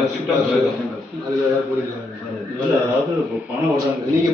வசூல் வருது. போறீங்களா அதாவது பணம் நீங்க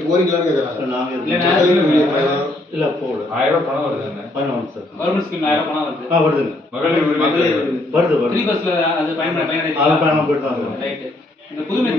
இல்லை ஆயிரம் ரூபாய் பணம் வருதானே பணம் வந்து சார் கவர்மெண்ட் ஸ்கீம் ஆயிரம் பணம் வருது ஆ வருதுங்க மகளிர் உரிமை வருது வருது பஸ்ல அது பயன்பட அது பயணம் போயிட்டு தான் ரைட் இந்த புதுமை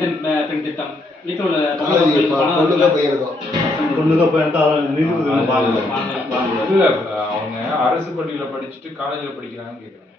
பெண் திட்டம் வீட்டில் உள்ள பொண்ணுங்க பையனுக்கும் பொண்ணுங்க நிதி உதவி வாங்கல வாங்கல அவங்க அரசு பள்ளியில படிச்சுட்டு காலேஜ்ல படிக்கிறாங்கன்னு கேக்குறாங்க.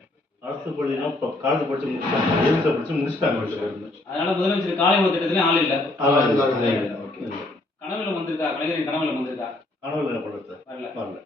அரசு பள்ளினா இப்போ காலேஜ் படிச்சு முடிச்சிட்டாங்க. படிச்சு முடிச்சிட்டாங்க. அதனால முதலமைச்சர் காலை உணவு திட்டத்திலே ஆள் இல்ல. கனவுல வந்திருக்கா? கலைஞரின் கனவுல வந்திருக்கா? கனவுல பண்ணுறது வரல. வரல.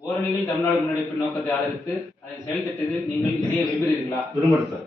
ஓரணியில் தமிழ்நாடு முன்னெடுப்பு நோக்கத்தை ஆதரித்து அதை செயல் திட்டத்தில் நீங்கள் இணைய விரும்புகிறீர்களா? விரும்புகிறேன் சார்.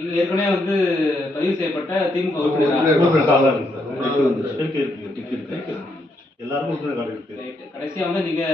நீங்கள் ஏற்கனவே வந்து பதிவு செய்யப்பட்ட திமுக உறுப்பினரா? எல்லாருக்கும் கடைசியா வந்து நீங்க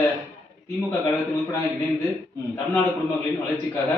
திமுக கழகத்தின் உறுப்பினராக இணைந்து. தமிழ்நாடு குடும்பங்களின் வளர்ச்சிக்காக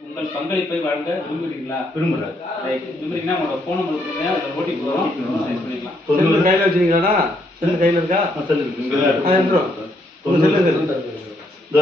உங்கள் பங்களிப்பை வழங்க விரும்புகிறீங்களா? விரும்புகிறேன் ரைட் விரும்புறீங்கன்னா உங்களோட போன் நம்பர் கொடுங்க அதில் வரும். மெசேஜ் பண்ணிக்கலாம். செல்லு கையில வச்சுக்கீங்களா செல்லு கையில இருக்கா? செல்லு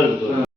இருக்கு.